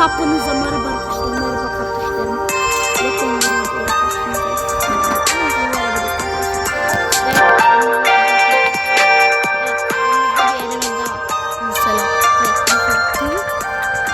Kapınıza merhaba arkadaşlar. Merhaba kardeşlerim.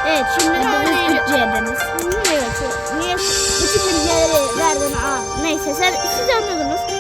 Evet şimdi biz bütçedeniz. Evet. Niye bütün bilgileri verdin? Neyse sen, siz anladınız.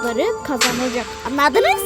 Botları kazanacak. Anladınız?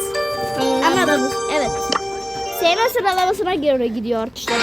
Anladınız. Evet. Sevme sıralamasına göre gidiyor arkadaşlar.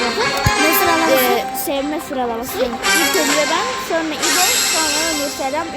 Ne sıralaması? Ee, sevme sıralaması. İlk önce ben, sonra İbo, sonra Nurselam 3.5.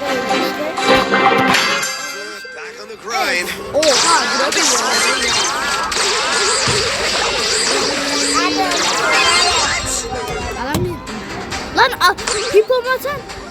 Böyle işte. Back on the grind. Oha, bırakın Adam bir... Lan hipomatan.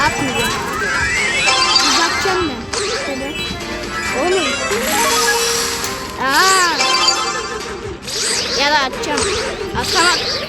Atmayacağım. Uzatacağım ben. Evet. Oğlum. Aa. Ya da atacağım. Atamam.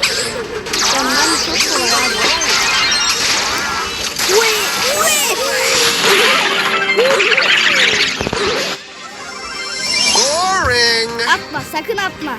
Sakın atma.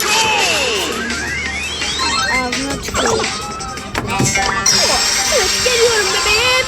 Ağzına tükürüyorum. Evet geliyorum bebeğim.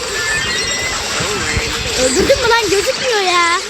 Öldürdün mü lan gözükmüyor ya.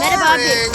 Merhaba abi.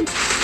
Sakın.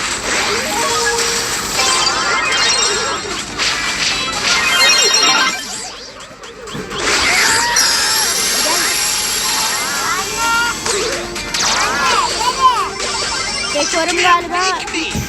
Geçiyorum galiba. Düşünüyorum.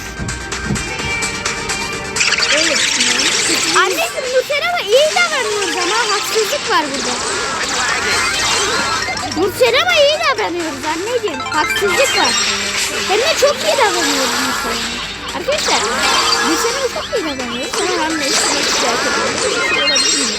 Anneciğim Nutella'ma iyi davranıyoruz ama haksızlık var burada. Nutella'ma iyi davranıyoruz anneciğim. Haksızlık var. Hem de çok iyi davranıyoruz Nutella'ma. Arkadaşlar Nutella'ma çok iyi davranıyoruz. Ama hem de üstüne şikayet ediyoruz. Bir şey olabilir mi?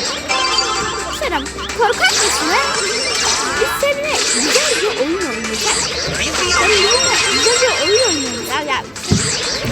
Nutella'm korkak mısın ha? Biz seninle güzel bir oyun oynayacağız. Seninle güzel bir oyun oynayacağız. Ya, ya.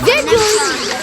Güzel bir oyun tripe?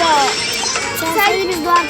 Ya sen, sen biz var.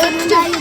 Sen öptün.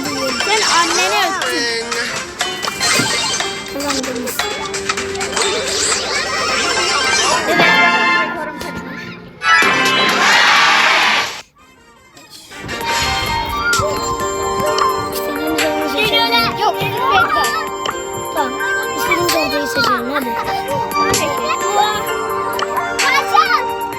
Sen annene öptün. Boring.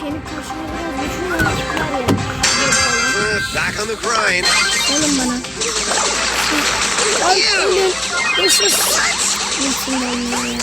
Seni karşıma biraz güçlü oyuncular ya. Back on the grind. Alın bana. Al alın. Yaşasın. Oynuyor ya?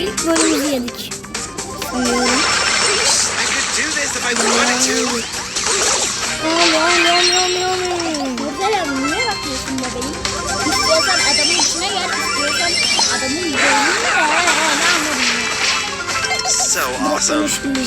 İlk golümüzü yedik. Sanıyorum. Al al al al al. Güzel abi niye bakıyorsun bebeğim? İstiyorsan adamın içine gel. İstiyorsan adamın beynine awesome. Konuşmuş.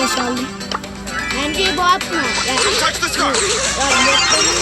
Leş aldım. Bence bu atma. Yani, yani botların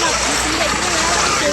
atmasında ikna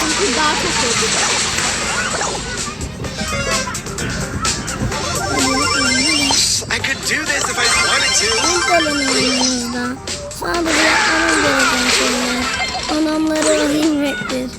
Çünkü daha çok ödül. I could do this if I wanted to. İlk alanımızda sadece yapmamız gereken şeyler anamları lagging.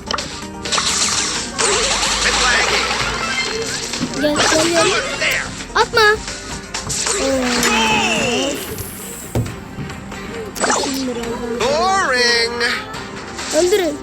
Gel geliyorum. There. Atma. Boring. Öldürün.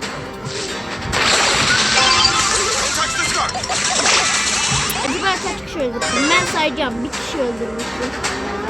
Acaba kaç kişi öldürdüm? Ben sayacağım. Bir kişi öldürmüştüm.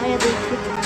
Ya iki.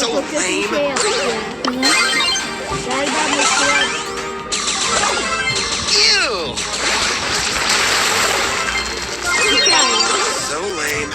So şey lame. Ew. So lame.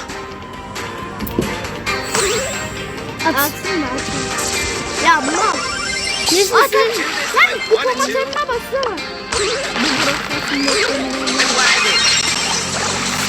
Atsın mı? Ya mal. Neyse sen, sen bu komutanına baksana.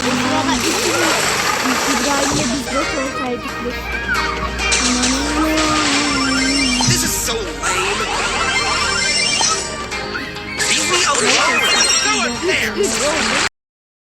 Bu sırada iki İbrahim'le biz de olsaydık biz.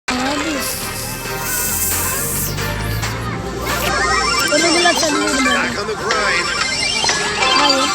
Abi. The grind. Hayır.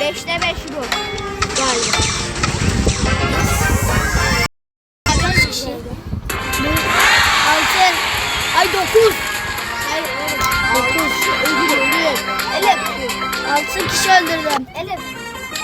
Beşte beş bu. Galiba. Dokuz. Hayır oğlum. Dokuz. Öldür öldür. Elif. Altı kişi öldürdüm. Elif.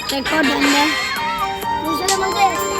Tekrar bende. Müjdelim hadi.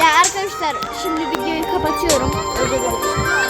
Ya arkadaşlar şimdi videoyu kapatıyorum. Özür dilerim.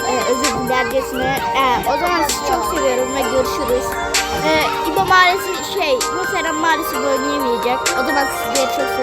Ee, özür dilercesine. Ee, o zaman sizi çok seviyorum ve görüşürüz. Ee, İbo maalesef şey, Musa'nın maalesef oynayamayacak. O zaman sizleri çok